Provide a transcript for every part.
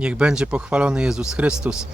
Niech będzie pochwalony Jezus Chrystus.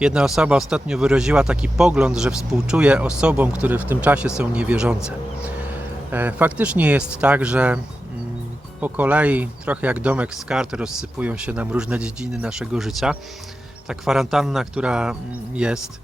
Jedna osoba ostatnio wyraziła taki pogląd, że współczuje osobom, które w tym czasie są niewierzące. E, Faktycznie jest tak, że mm, po kolei, trochę jak domek z kart, rozsypują się nam różne dziedziny naszego życia. Ta kwarantanna, która mm, jest,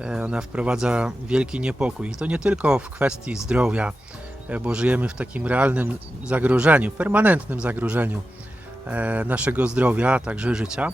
e, ona wprowadza wielki niepokój. I to nie tylko w kwestii zdrowia, e, bo żyjemy w takim realnym zagrożeniu, permanentnym zagrożeniu naszego zdrowia, a także życia,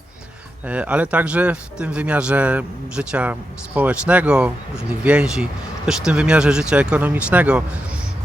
e, ale także w tym wymiarze życia społecznego, różnych więzi, też w tym wymiarze życia ekonomicznego.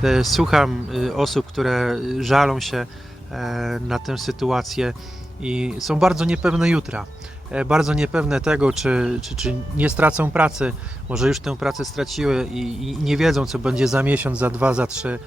E, Słucham e, osób, które żalą się e, na tę sytuację i są bardzo niepewne jutra. E, Bardzo niepewne tego, czy, czy, czy nie stracą pracy, może już tę pracę straciły i, i nie wiedzą, co będzie za miesiąc, za dwa, za trzy.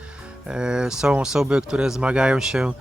E, Są osoby, które zmagają się e,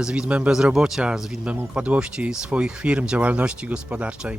z widmem bezrobocia, z widmem upadłości swoich firm, działalności gospodarczej,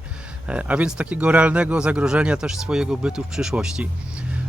e, a więc takiego realnego zagrożenia też swojego bytu w przyszłości.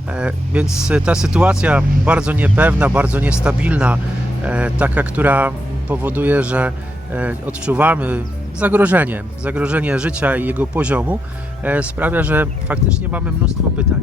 E, Więc e, ta sytuacja bardzo niepewna, bardzo niestabilna, e, taka, która powoduje, że e, odczuwamy zagrożenie, zagrożenie życia i jego poziomu, e, sprawia, że faktycznie mamy mnóstwo pytań.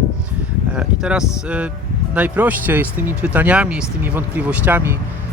E, I teraz e, najprościej z tymi pytaniami, z tymi wątpliwościami e,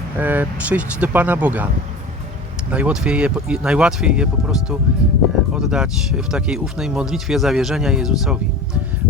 przyjść do Pana Boga. Najłatwiej je, najłatwiej je po prostu e, oddać w takiej ufnej modlitwie zawierzenia Jezusowi.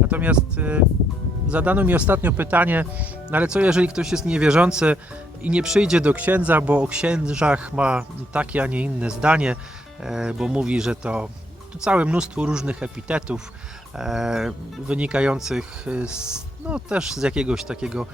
Natomiast e, zadano mi ostatnio pytanie, no ale co jeżeli ktoś jest niewierzący i nie przyjdzie do księdza, bo o księżach ma takie, a nie inne zdanie, e, bo mówi, że to, to całe mnóstwo różnych epitetów e, wynikających e, z, no, też z jakiegoś takiego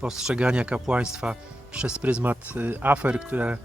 postrzegania kapłaństwa przez pryzmat e, afer, które,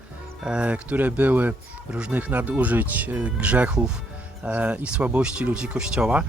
e, które były, różnych nadużyć, e, grzechów e, i słabości ludzi Kościoła.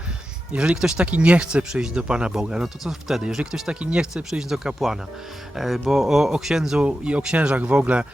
Jeżeli ktoś taki nie chce przyjść do Pana Boga, no to co wtedy? Jeżeli ktoś taki nie chce przyjść do kapłana, e, bo o, o księdzu i o księżach w ogóle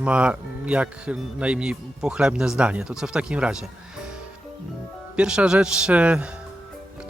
ma jak najmniej pochlebne zdanie, to co w takim razie? Pierwsza rzecz,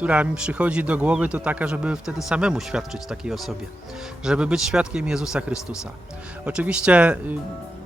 która mi przychodzi do głowy, to taka, żeby wtedy samemu świadczyć takiej osobie, żeby być świadkiem Jezusa Chrystusa. Oczywiście y,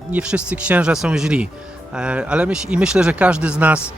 nie wszyscy księża są źli, e, ale myśl, i myślę, że każdy z nas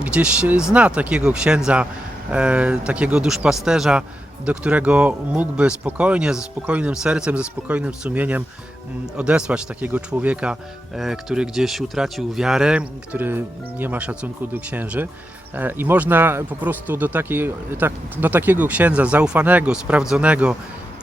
gdzieś zna takiego księdza, e, takiego duszpasterza, do którego mógłby spokojnie, ze spokojnym sercem, ze spokojnym sumieniem mm, odesłać takiego człowieka, e, który gdzieś utracił wiarę, który nie ma szacunku do księży. E, I można po prostu do, takiej, tak, do takiego księdza zaufanego, sprawdzonego,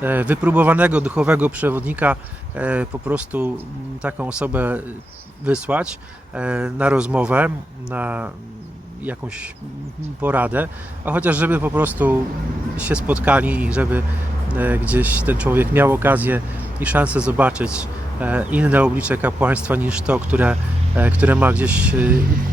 e, wypróbowanego duchowego przewodnika e, po prostu mm, taką osobę wysłać na rozmowę, na jakąś poradę, a chociaż żeby po prostu się spotkali i żeby gdzieś ten człowiek miał okazję i szansę zobaczyć inne oblicze kapłaństwa niż to, które, e, które ma gdzieś e,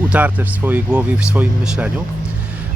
utarte w swojej głowie i w swoim myśleniu.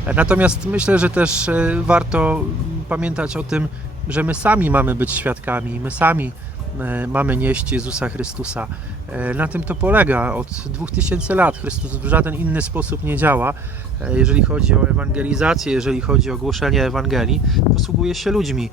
E, Natomiast myślę, że też e, warto pamiętać o tym, że my sami mamy być świadkami, my sami e, mamy nieść Jezusa Chrystusa. E, Na tym to polega. Od 2000 lat Chrystus w żaden inny sposób nie działa. E, Jeżeli chodzi o ewangelizację, jeżeli chodzi o głoszenie Ewangelii, posługuje się ludźmi.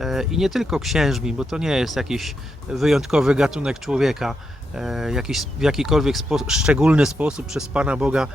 E, I nie tylko księżmi, bo to nie jest jakiś wyjątkowy gatunek człowieka, e, jakiś, w jakikolwiek spo, szczególny sposób przez Pana Boga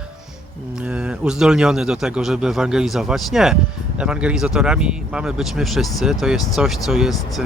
mm, uzdolniony do tego, żeby ewangelizować. Nie. Ewangelizatorami mamy być my wszyscy. To jest coś, co jest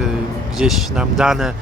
gdzieś nam dane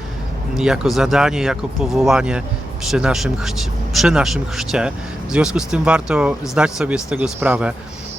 jako zadanie, jako powołanie przy naszym, chrzcie, przy naszym chrzcie. W związku z tym warto zdać sobie z tego sprawę.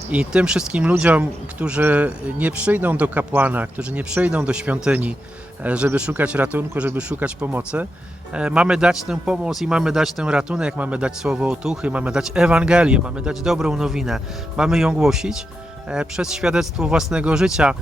I tym wszystkim ludziom, którzy nie przyjdą do kapłana, którzy nie przyjdą do świątyni, e, żeby szukać ratunku, żeby szukać pomocy, e, mamy dać tę pomoc i mamy dać ten ratunek, mamy dać słowo otuchy, mamy dać Ewangelię, mamy dać dobrą nowinę, mamy ją głosić e, przez świadectwo własnego życia,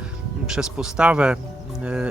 przez postawę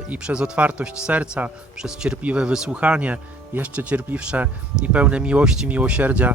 i przez otwartość serca, przez cierpliwe wysłuchanie, jeszcze cierpliwsze i pełne miłości, miłosierdzia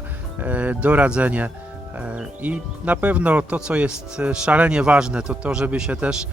doradzenie. E, I na pewno to, co jest e, szalenie ważne, to to, żeby się też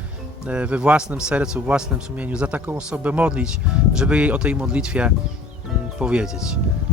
e, we własnym sercu, własnym sumieniu za taką osobę modlić, żeby jej o tej modlitwie mm, powiedzieć.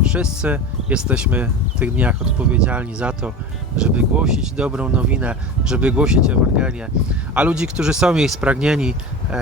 Wszyscy jesteśmy w tych dniach odpowiedzialni za to, żeby głosić dobrą nowinę, żeby głosić Ewangelię, a ludzi, którzy są jej spragnieni,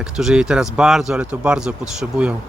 którzy jej teraz bardzo, ale to bardzo potrzebują,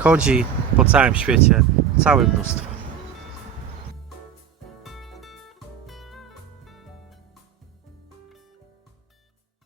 chodzi po całym świecie całe mnóstwo.